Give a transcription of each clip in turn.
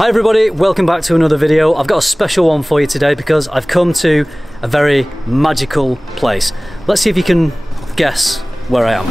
Hi everybody, welcome back to another video. I've got a special one for you today because I've come to a very magical place. Let's see if you can guess where I am.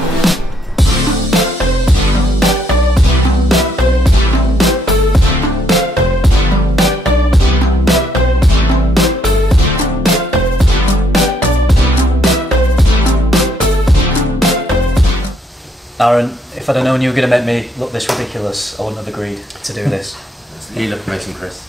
Aaron, if I'd have known you were going to make me look this ridiculous, I wouldn't have agreed to do this. You look amazing, Chris.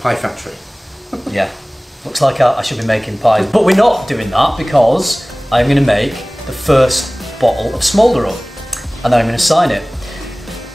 Pie factory. yeah, looks like I, I should be making pies. But we're not doing that because I'm going to make the first bottle of Smoulder up and then I'm going to sign it.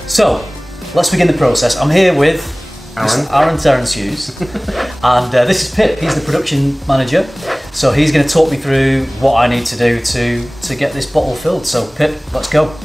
So, let's begin the process. I'm here with Aaron. Aaron Terence Hughes and uh, this is Pip, he's the production manager. So he's going to talk me through what I need to do to, to get this bottle filled. So Pip, let's go.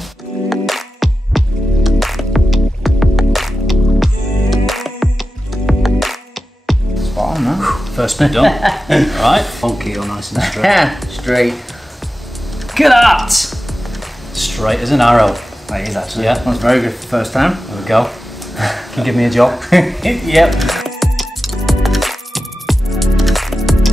Bit done. Alright, funky or nice and straight. Yeah, straight. Look at that! Straight as an arrow. That is actually. Yeah. That was very good for the first time. There we go. Can you give me a job? yep.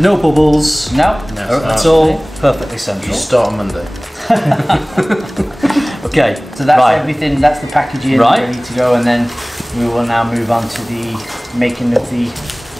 No bubbles. No. No. That's all perfectly central. You start on Monday. Okay, So that's right. everything. That's the packaging Right. ready to go, and then we will now move on to the making of the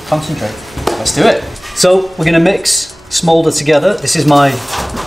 concentrate. Let's do it. So we're going to mix smoulder together. This is my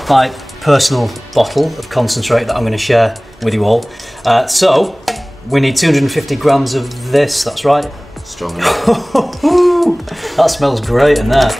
my personal bottle of concentrate that I'm going to share with you all. Uh, so we need 250 grams of this. That's right. Strong enough. That smells great in there.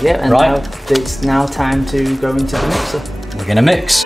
Yeah, and Right. now it's now time to go into the mixer. We're going to mix.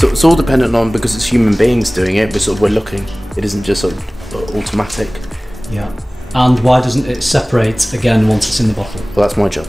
So it's all dependent on because it's human beings doing it. We're sort of we're looking. It isn't just sort of uh, automatic. Yeah. And why doesn't it separate again once it's in the bottle? Well, that's my job.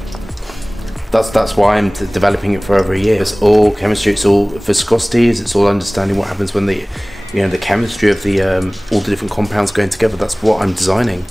That's that's why I'm developing it for over a year. It's all chemistry. It's all viscosities. It's all understanding what happens when the, you know, the chemistry of the um, all the different compounds going together. That's what I'm designing,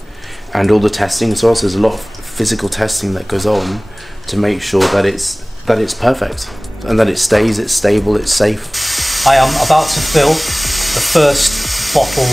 and all the testing as well. So there's a lot of physical testing that goes on to make sure that it's that it's perfect and that it stays. It's stable. It's safe. I am about to fill the first bottle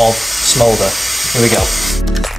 of smoulder. Here we go.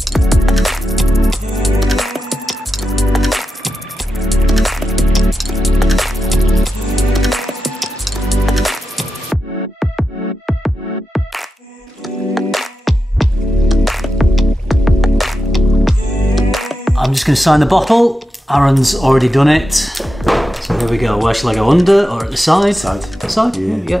Just going to sign the bottle. Aaron's already done it. So here we go. Where shall I go? Under or at the side? Side. Side? Yeah.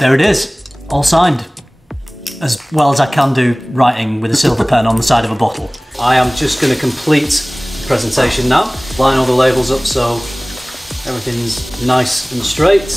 There it is. All signed. As well as I can do writing with a silver pen on the side of a bottle. I am just going to complete the presentation now. Line all the labels up so everything's nice and straight.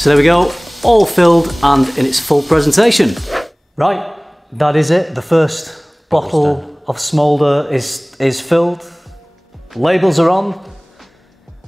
So there we go, all filled and in its full presentation. Right, that is it. The first bottle of smoulder is, is filled. Labels are on,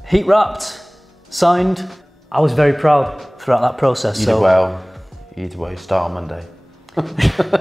heat wrapped, signed. I was very proud throughout that process. You so did well. You did well. You start on Monday.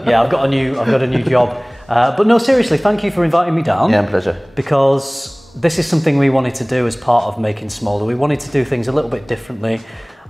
yeah, I've got a new I've got a new job. Uh, but no, seriously, thank you for inviting me down. Yeah, pleasure. because this is something we wanted to do as part of making Smoulder. We wanted to do things a little bit differently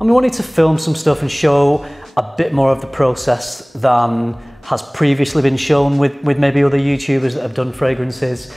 and we wanted to film some stuff and show a bit more of the process than has previously been shown with, with maybe other YouTubers that have done fragrances.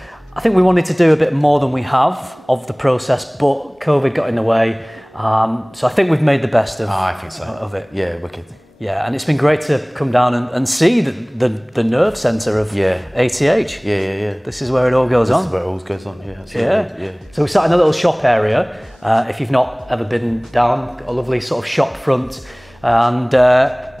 I think we wanted to do a bit more than we have of the process, but COVID got in the way. Um, so I think we've made the best of, Oh, I think so. of it. Yeah, wicked. Yeah, and it's been great to come down and, and see the, the, the nerve centre of Yeah. ATH. Yeah, yeah, yeah. This is where it all goes This on. This is where it always goes on. Yeah. Yeah. yeah. So we sat in a little shop area. Uh, if you've not ever been down, a lovely sort of shop front. And uh,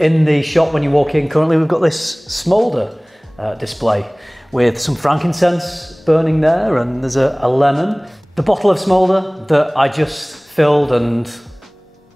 in the shop, when you walk in, currently we've got this smoulder uh, display with some frankincense burning there, and there's a, a lemon. The bottle of smoulder that I just filled and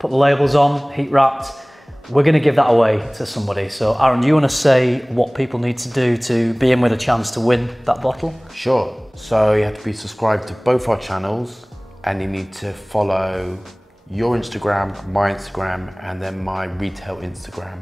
put the labels on, heat wrapped, we're going to give that away to somebody. So, Aaron, you want to say what people need to do to be in with a chance to win that bottle? Sure. So you have to be subscribed to both our channels and you need to follow your Instagram, my Instagram, and then my retail Instagram.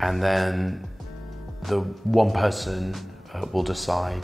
And then the one person uh, will decide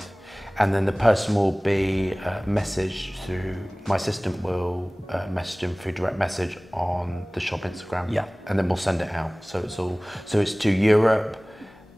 and then the person will be uh, messaged through my assistant will uh, message them through direct message on the shop Instagram. Yeah. And then we'll send it out. So it's all so it's to Europe,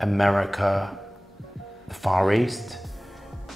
America, the Far East,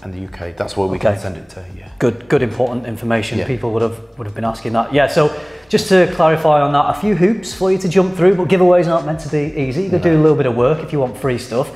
and the UK. That's where we Okay. can send it to. Yeah. Good, good, important information. Yeah. People would have would have been asking that. Yeah. So just to clarify on that, a few hoops for you to jump through, but giveaways aren't meant to be easy. You could do a little bit of work if you want free stuff.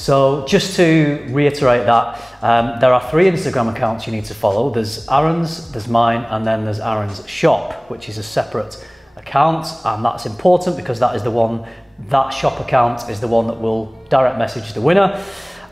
So just to reiterate that, um, there are three Instagram accounts you need to follow. There's Aaron's, there's mine, and then there's Aaron's shop, which is a separate account, and that's important because that is the one. That shop account is the one that will direct message the winner.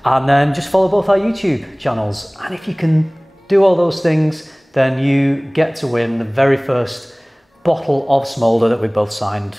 And then just follow both our YouTube channels. And if you can do all those things, then you get to win the very first bottle of Smoulder that we both signed.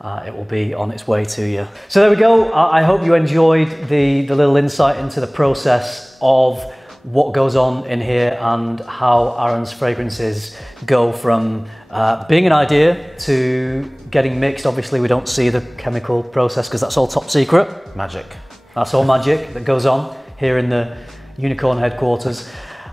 Uh, it will be on its way to you. So there we go. I I hope you enjoyed the, the little insight into the process of what goes on in here and how Aaron's fragrances go from uh, being an idea to getting mixed. Obviously, we don't see the chemical process because that's all top secret. Magic. That's all magic that goes on here in the Unicorn headquarters.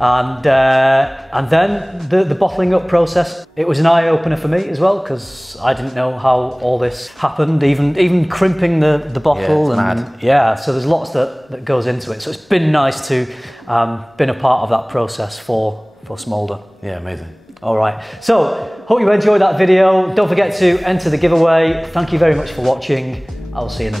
And, uh, and then the, the bottling up process, it was an eye opener for me as well because I didn't know how all this happened, even, even crimping the, the bottle. it's and mad. yeah, so there's lots that, that goes into it. So it's been nice to um, been a part of that process for, for Smoulder. Yeah, amazing. All right. So, hope you enjoyed that video. Don't forget to enter the giveaway. Thank you very much for watching. I'll see you in the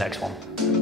next one.